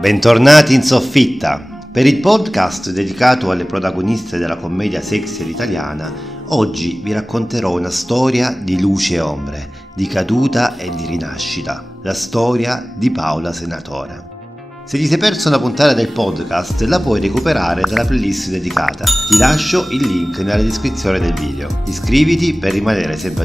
Bentornati in soffitta. Per il podcast dedicato alle protagoniste della commedia sexy italiana, oggi vi racconterò una storia di luce e ombre, di caduta e di rinascita, la storia di Paola Senatore. Se ti sei perso una puntata del podcast la puoi recuperare dalla playlist dedicata. Ti lascio il link nella descrizione del video. Iscriviti per rimanere sempre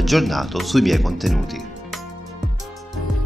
aggiornato sui miei contenuti.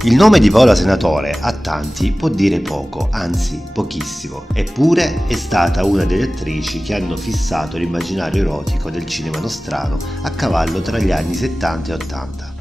Il nome di Paola Senatore a tanti può dire poco, anzi pochissimo, eppure è stata una delle attrici che hanno fissato l'immaginario erotico del cinema nostrano a cavallo tra gli anni 70 e 80.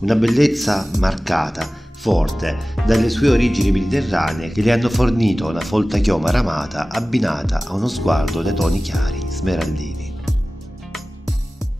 Una bellezza marcata, forte, dalle sue origini mediterranee che le hanno fornito una folta chioma ramata abbinata a uno sguardo dai toni chiari, smeraldini.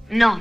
9.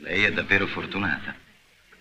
Lei è davvero fortunata.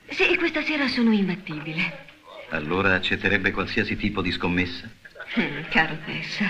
Sì, questa sera sono imbattibile. Allora accetterebbe qualsiasi tipo di scommessa? Mm, caro Tess,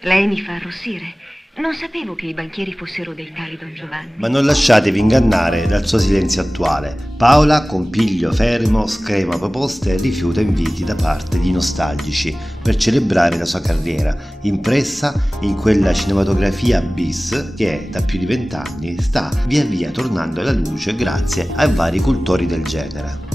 lei mi fa arrossire. Non sapevo che i banchieri fossero dei tali Don Giovanni. Ma non lasciatevi ingannare dal suo silenzio attuale. Paola, con piglio fermo, screma proposte e rifiuta inviti da parte di nostalgici per celebrare la sua carriera, impressa in quella cinematografia bis che da più di vent'anni sta via via tornando alla luce grazie ai vari cultori del genere.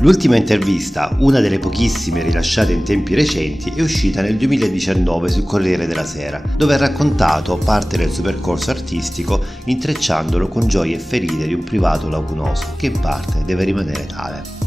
L'ultima intervista, una delle pochissime rilasciate in tempi recenti, è uscita nel 2019 sul Corriere della Sera, dove ha raccontato parte del suo percorso artistico intrecciandolo con gioie e ferite di un privato lacunoso, che in parte deve rimanere tale.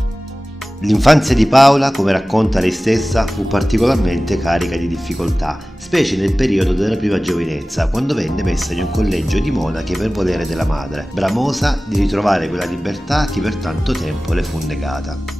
L'infanzia di Paola, come racconta lei stessa, fu particolarmente carica di difficoltà, specie nel periodo della prima giovinezza, quando venne messa in un collegio di monache per volere della madre, bramosa di ritrovare quella libertà che per tanto tempo le fu negata.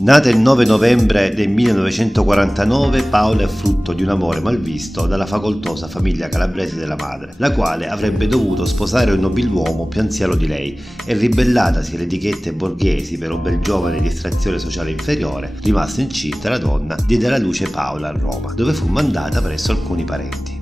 Nata il 9 novembre del 1949, Paola è frutto di un amore malvisto dalla facoltosa famiglia calabrese della madre, la quale avrebbe dovuto sposare un nobiluomo più anziano di lei e ribellatasi alle etichette borghesi per un bel giovane di estrazione sociale inferiore, rimasta incinta la donna, diede alla luce Paola a Roma, dove fu mandata presso alcuni parenti.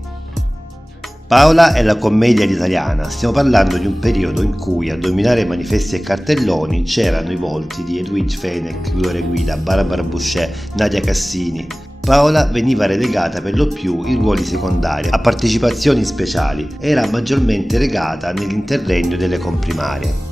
Paola è la commedia italiana, stiamo parlando di un periodo in cui a dominare manifesti e cartelloni c'erano i volti di Edwige Fenech, Gloria Guida, Barbara Boucher, Nadia Cassini. Paola veniva relegata per lo più in ruoli secondari, a partecipazioni speciali, era maggiormente legata nell'interregno delle comprimarie.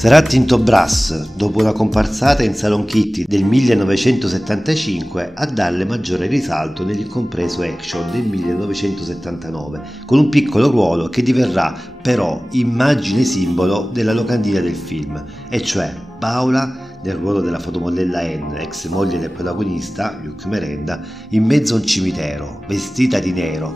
Sarà Tinto Brass, dopo una comparsata in Salon Kitty del 1975, a darle maggiore risalto nell'incompreso action del 1979, con un piccolo ruolo che diverrà però immagine simbolo della locandina del film, e cioè Paola nel ruolo della fotomodella N, ex moglie del protagonista, Luke Merenda, in mezzo a un cimitero, vestita di nero,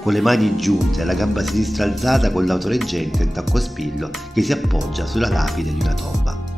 con le mani giunte e la gamba sinistra alzata con l'autoreggente a spillo che si appoggia sulla lapide di una tomba.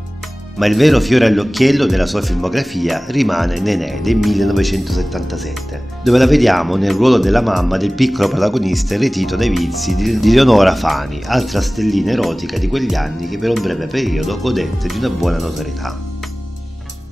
Ma il vero fiore all'occhiello della sua filmografia rimane Nenè del 1977, dove la vediamo nel ruolo della mamma del piccolo protagonista irretito dai vizi di Leonora Fani, altra stellina erotica di quegli anni che per un breve periodo godette di una buona notorietà.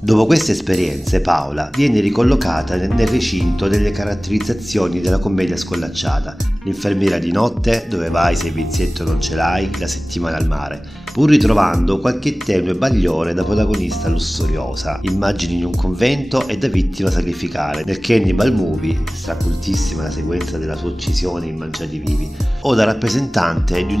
Dopo queste esperienze Paola viene ricollocata nel recinto delle caratterizzazioni della commedia scollacciata, l'infermiera di notte, dove vai? Se il vizietto non ce l'hai, la settimana al mare, pur ritrovando qualche tenue bagliore da protagonista lussuriosa, immagini in un convento e da vittima sacrificare, nel Cannibal Movie, stracultissima la sequenza della sua uccisione in Mangiati Vivi, o da rappresentante di un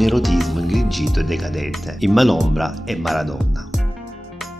erotismo ingrigito e decadente, in Malombra e Maradonna.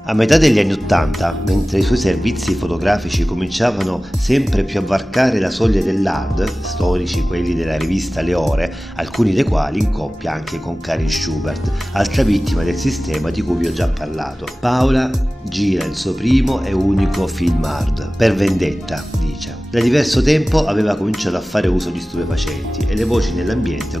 A metà degli anni Ottanta, mentre i suoi servizi fotografici cominciavano sempre più a varcare la soglia dell'hard, storici quelli della rivista Le Ore, alcuni dei quali in coppia anche con Karin Schubert, altra vittima del sistema di cui vi ho già parlato, Paola gira il suo primo e unico film hard, per vendetta, dice. Da diverso tempo aveva cominciato a fare uso di stupefacenti e le voci nell'ambiente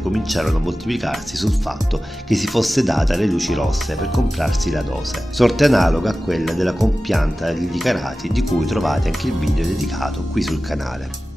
cominciarono a moltiplicarsi sul fatto che si fosse data le luci rosse per comprarsi la dose, sorte a quella della compianta degli dichiarati di cui trovate anche il video dedicato qui sul canale.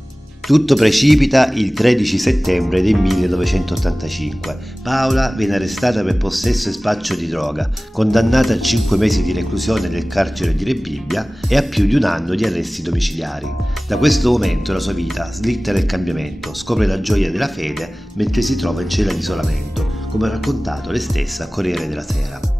Tutto precipita il 13 settembre del 1985. Paola viene arrestata per possesso e spaccio di droga, condannata a 5 mesi di reclusione nel carcere di Rebibbia e a più di un anno di arresti domiciliari. Da questo momento la sua vita slitta nel cambiamento, scopre la gioia della fede mentre si trova in cella di isolamento, come ha raccontato lei stessa a Corriere della Sera.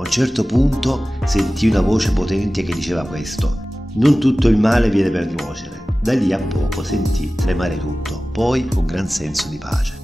Un certo punto sentì una voce potente che diceva questo. Non tutto il male viene per nuocere. Da lì a poco sentì tremare tutto, poi un gran senso di pace.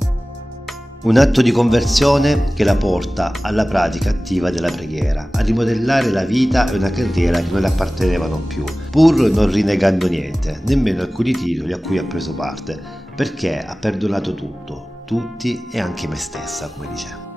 Un atto di conversione che la porta alla pratica attiva della preghiera, a rimodellare la vita e una carriera che non le appartenevano più, pur non rinnegando niente, nemmeno alcuni titoli a cui ha preso parte, perché ha perdonato tutto, tutti e anche me stessa, come dice.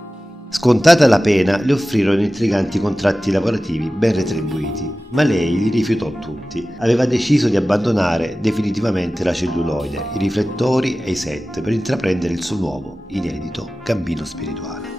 Scontata la pena, le offrirono intriganti contratti lavorativi ben retribuiti, ma lei li rifiutò tutti. Aveva deciso di abbandonare definitivamente la celluloide, i riflettori e i set per intraprendere il suo nuovo, inedito cammino spirituale.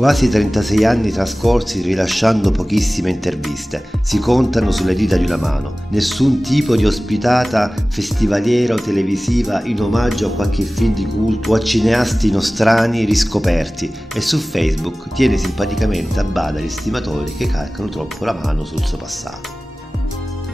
Quasi 36 anni trascorsi rilasciando pochissime interviste, si contano sulle dita di una mano. Nessun tipo di ospitata festivaliera o televisiva in omaggio a qualche film di culto o a cineasti nostrani riscoperti e su Facebook tiene simpaticamente a bada gli stimatori che calcano troppo la mano sul suo passato.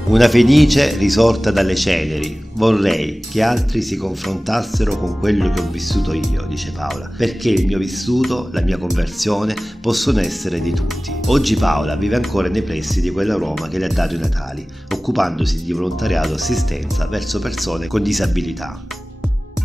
Una fenice risorta dalle ceneri. Vorrei che altri si confrontassero con quello che ho vissuto io, dice Paola, perché il mio vissuto, la mia conversione, possono essere di tutti. Oggi Paola vive ancora nei pressi di quella Roma che le ha dato i Natali, occupandosi di volontariato assistenza verso persone con disabilità.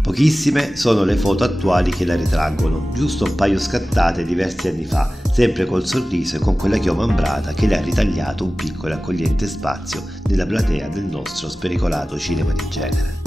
Pochissime sono le foto attuali che la ritraggono, giusto un paio scattate diversi anni fa, sempre col sorriso e con quella chioma ambrata che le ha ritagliato un piccolo e accogliente spazio nella platea del nostro spericolato cinema di genere.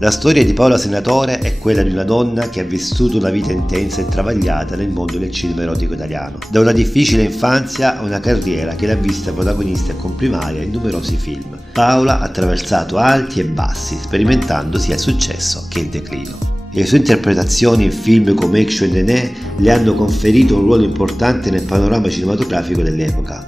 La storia di Paola Senatore è quella di una donna che ha vissuto una vita intensa e travagliata nel mondo del cinema erotico italiano. Da una difficile infanzia a una carriera che l'ha vista protagonista e comprimaria in numerosi film. Paola ha attraversato alti e bassi, sperimentando sia il successo che il declino le sue interpretazioni in film come Action Nené le hanno conferito un ruolo importante nel panorama cinematografico dell'epoca.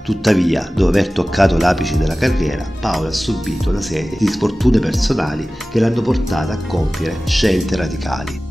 Tuttavia, dopo aver toccato l'apice della carriera, Paolo ha subito una serie di sfortune personali che l'hanno portata a compiere scelte radicali.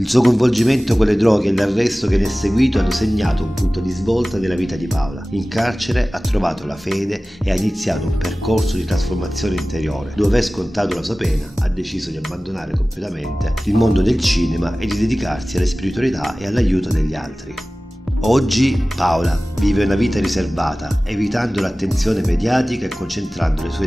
Il suo coinvolgimento con le droghe e l'arresto che ne è seguito hanno segnato un punto di svolta nella vita di Paola. In carcere ha trovato la fede e ha iniziato un percorso di trasformazione interiore. Dopo aver scontato la sua pena, ha deciso di abbandonare completamente il mondo del cinema e di dedicarsi alla spiritualità e all'aiuto degli altri. Oggi Paola vive una vita riservata, evitando l'attenzione mediatica e concentrando le sue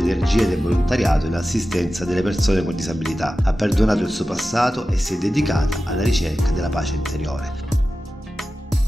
energie del volontariato in assistenza delle persone con disabilità. Ha perdonato il suo passato e si è dedicata alla ricerca della pace interiore.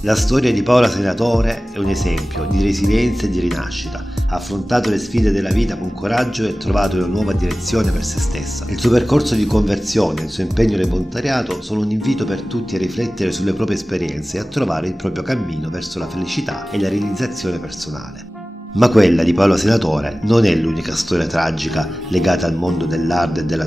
La storia di Paola Senatore è un esempio di resilienza e di rinascita. Ha affrontato le sfide della vita con coraggio e trovato una nuova direzione per se stessa. Il suo percorso di conversione e il suo impegno nel volontariato sono un invito per tutti a riflettere sulle proprie esperienze e a trovare il proprio cammino verso la felicità e la realizzazione personale. Ma quella di Paolo Senatore non è l'unica storia tragica legata al mondo dell'hard e della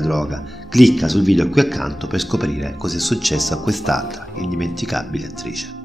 droga. Clicca sul video qui accanto per scoprire cosa è successo a quest'altra indimenticabile attrice.